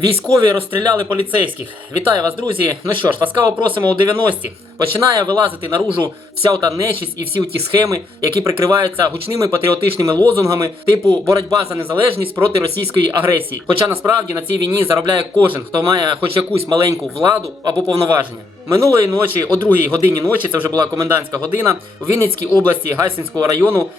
Військові розстріляли поліцейських. Вітаю вас, друзі. Ну що ж, ласкаво просимо у 90-ті. Починає вилазити наружу вся ота нечість і всі ті схеми, які прикриваються гучними патріотичними лозунгами, типу боротьба за незалежність проти російської агресії. Хоча насправді на цій війні заробляє кожен, хто має хоч якусь маленьку владу або повноваження. Минулої ночі, о другій годині ночі, це вже була комендантська година. У Вінницькій області Гайсинського району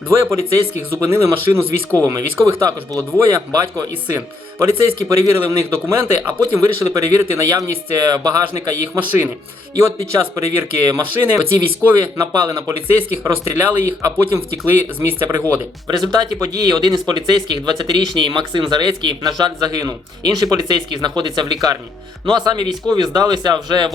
двоє поліцейських зупинили машину з військовими. Військових також було двоє, батько і син. Поліцейські перевірили в них документи, а потім вирішили перевірити наявність е, багажника їх машини. І от під час перевірки машини оці військові напали на поліцейських, розстріляли їх, а потім втікли з місця пригоди. В результаті події один із поліцейських, 20-річний Максим Зарецький, на жаль, загинув. Інший поліцейський знаходиться в лікарні. Ну а самі військові здалися вже в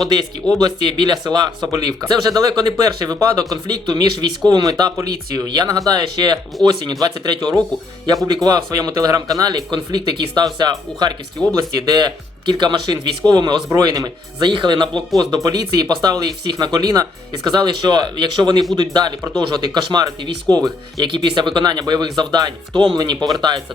Одеській області біля села Соболівка. Це вже далеко не перший випадок конфлікту між військовими та поліцією. Я нагадаю, ще в осінню 23-го року я публікував в своєму телеграм-каналі конфлікт, який стався у Харківській області, де Кілька машин з військовими озброєними заїхали на блокпост до поліції, поставили їх всіх на коліна і сказали, що якщо вони будуть далі продовжувати кошмарити військових, які після виконання бойових завдань втомлені повертаються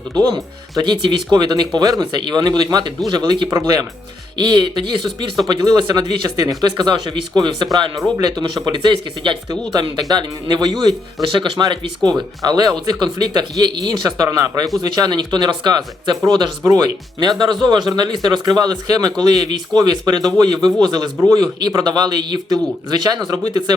додому, тоді ці військові до них повернуться і вони будуть мати дуже великі проблеми. І тоді суспільство поділилося на дві частини. Хтось сказав, що військові все правильно роблять, тому що поліцейські сидять в тилу там і так далі, не воюють, лише кошмарять військових. Але у цих конфліктах є і інша сторона, про яку звичайно ніхто не розказує. Це продаж зброї. Неодноразово журналісти розкривали схеми, коли військові з передової вивозили зброю і продавали її в тилу. Звичайно, зробити це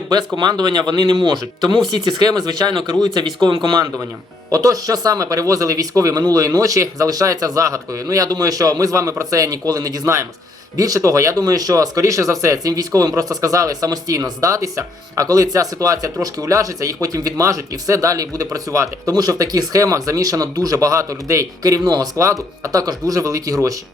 без командування вони не можуть. Тому всі ці схеми, звичайно, керуються військовим командуванням. Отож, що саме перевозили військові минулої ночі, залишається загадкою. Ну я думаю, що ми з вами про це ніколи не дізнаємось. Більше того, я думаю, що скоріше за все цим військовим просто сказали самостійно здатися. А коли ця ситуація трошки уляжеться, їх потім відмажуть і все далі буде працювати. Тому що в таких схемах замішано дуже багато людей керівного складу, а також дуже великі гроші.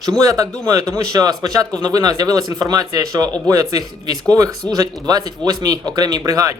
Чому я так думаю? Тому що спочатку в новинах з'явилася інформація, що обоє цих військових служать у 28-й окремій бригаді.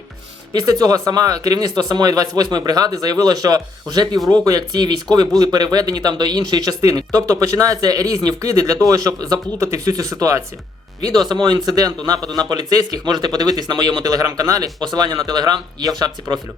Після цього сама керівництво самої 28-ї бригади заявило, що вже півроку, як ці військові були переведені там до іншої частини. Тобто починаються різні вкиди для того, щоб заплутати всю цю ситуацію. Відео самого інциденту нападу на поліцейських можете подивитись на моєму телеграм-каналі. Посилання на телеграм є в шапці профілю.